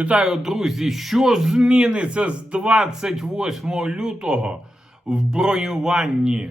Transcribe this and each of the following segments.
Вітаю, друзі! Що зміниться з 28 лютого в бронюванні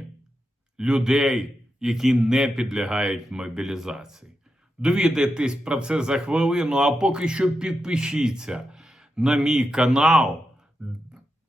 людей, які не підлягають мобілізації? Довідайтесь про це за хвилину, а поки що підпишіться на мій канал,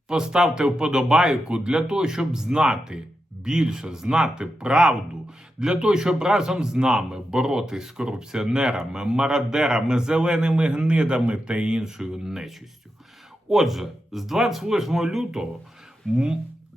поставте вподобайку для того, щоб знати більше, знати правду, для того, щоб разом з нами боротись з корупціонерами, мародерами, зеленими гнидами та іншою нечистю. Отже, з 28 лютого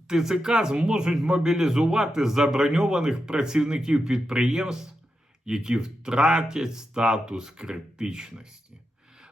ТЦК зможуть мобілізувати заброньованих працівників підприємств, які втратять статус критичності.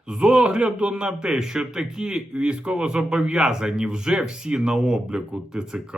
З огляду на те, що такі військовозобов'язані вже всі на обліку ТЦК,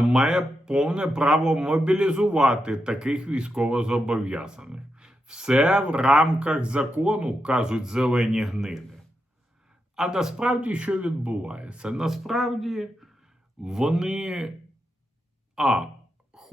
має повне право мобілізувати таких військовозобов'язаних. Все в рамках закону, кажуть зелені гниди. А насправді що відбувається? Насправді вони а.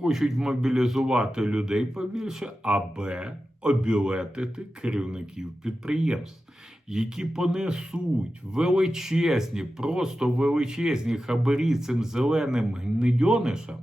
Хочуть мобілізувати людей побільше, а Б. Обілетити керівників підприємств, які понесуть величезні, просто величезні хабарі цим зеленим гнидьонишам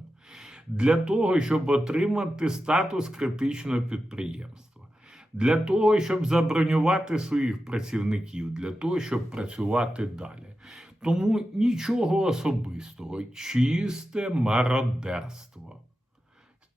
для того, щоб отримати статус критичного підприємства, для того, щоб забронювати своїх працівників, для того, щоб працювати далі. Тому нічого особистого, чисте мародерство.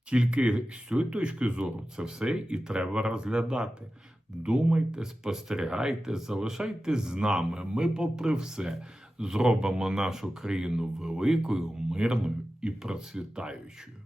Тільки з цієї точки зору це все і треба розглядати. Думайте, спостерігайте, залишайтесь з нами. Ми, попри все, зробимо нашу країну великою, мирною і процвітаючою.